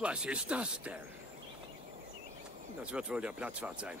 Was ist das denn? Das wird wohl der Platzwart sein.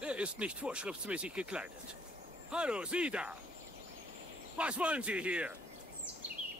Er ist nicht vorschriftsmäßig gekleidet. Hallo, Sie da! Was wollen Sie hier?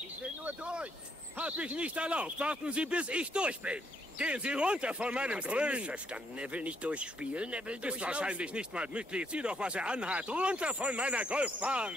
Ich will nur durch. Hab ich nicht erlaubt. Warten Sie, bis ich durch bin. Gehen Sie runter von meinem Hast Grün. missverstanden? Er will nicht durchspielen, er will Ist durchlaufen. wahrscheinlich nicht mal Mitglied. Sieh doch, was er anhat. Runter von meiner Golfbahn.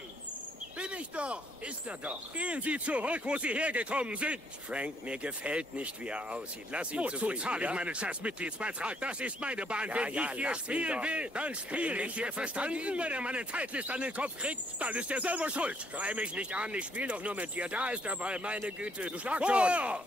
Bin ich doch. Ist er doch. Gehen Sie zurück, wo Sie hergekommen sind. Frank, mir gefällt nicht, wie er aussieht. Lass ihn Wozu zufrieden, zahle ich ja? meinen scheiß Mitgliedsbeitrag? Das ist meine Bahn. Ja, Wenn ja, ich hier spielen will, dann spiele ich hier. Verstanden? Wenn er meine Tightlist an den Kopf kriegt, dann ist er selber schuld. Schrei mich nicht an, ich spiele doch nur mit dir. Da ist der Ball, meine Güte. Du schlag schon. Vor!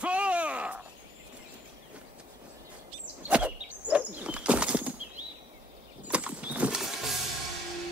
Vor!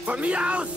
Von mir aus.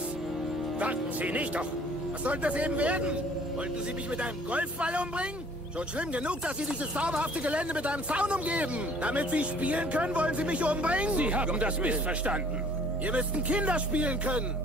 Warten Sie nicht doch. Was sollte das eben werden? Wollten Sie mich mit einem Golfball umbringen? Schon schlimm genug, dass Sie dieses zauberhafte Gelände mit einem Zaun umgeben. Damit Sie spielen können, wollen Sie mich umbringen? Sie haben das missverstanden. Ihr müssten Kinder spielen können.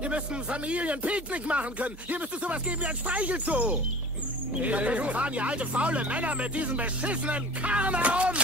Ihr müssen Familien Picknick machen können. Hier müsste es sowas geben wie ein Streichelzoo. Stattdessen fahren die alte faule Männer mit diesen beschissenen Karren herum.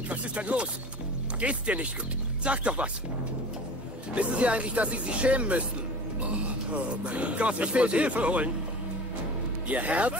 Frank, was ist denn los? Geht's dir nicht gut? Sag doch was. Wissen Sie eigentlich, dass Sie sich schämen müssten? Oh mein Gott, ich will muss Sie. Hilfe holen. Ihr Herz?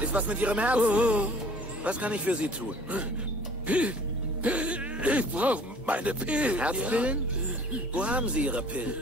Ist was mit Ihrem Herzen? Was kann ich für Sie tun? Ich brauche meine Pillen. Herzpillen? Wo haben Sie Ihre Pillen?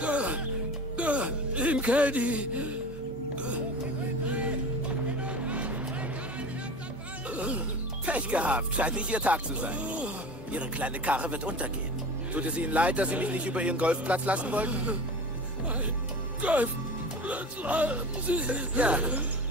Da, im Caddy. Pech gehabt. Scheint nicht Ihr Tag zu sein. Ihre kleine Karre wird untergehen. Tut es Ihnen leid, dass Sie mich nicht über Ihren Golfplatz lassen wollten? Golfplatz haben Sie. Ja.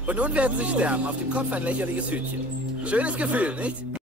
Und nun werden Sie sterben. Auf dem Kopf ein lächerliches Hütchen. Schönes Gefühl, nicht?